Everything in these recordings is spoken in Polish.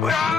Ah!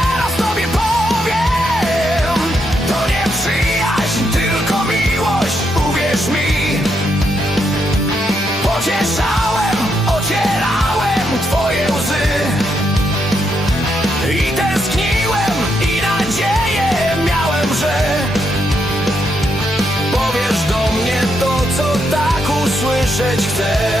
słyszeć chcę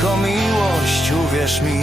tylko miłość, uwierz mi.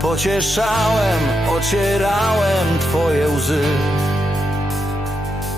Pocieszałem, ocierałem twoje łzy.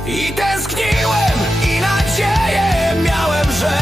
I tęskniłem i nadzieję miałem, że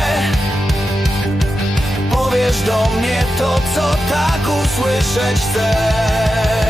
Powiesz do mnie to, co tak usłyszeć chcesz.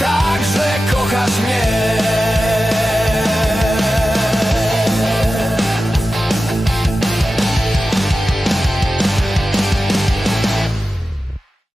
tak, że kochasz mnie.